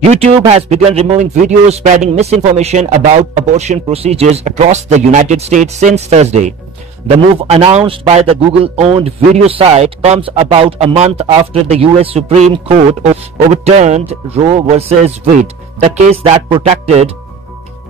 YouTube has begun removing videos spreading misinformation about abortion procedures across the United States since Thursday. The move announced by the Google-owned video site comes about a month after the US Supreme Court overturned Roe v. Wade, the case that protected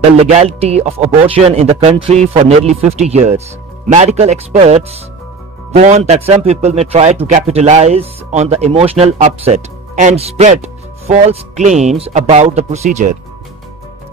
the legality of abortion in the country for nearly 50 years. Medical experts warn that some people may try to capitalize on the emotional upset and spread false claims about the procedure.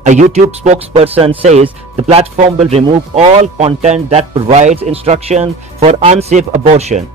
A YouTube spokesperson says the platform will remove all content that provides instruction for unsafe abortion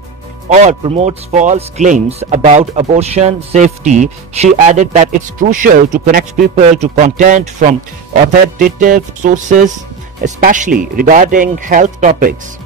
or promotes false claims about abortion safety. She added that it's crucial to connect people to content from authoritative sources, especially regarding health topics.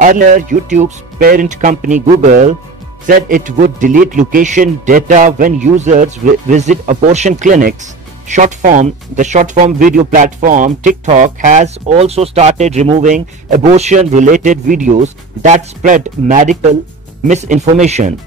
Earlier, YouTube's parent company Google said it would delete location data when users visit abortion clinics. Short form, the short form video platform TikTok has also started removing abortion related videos that spread medical misinformation.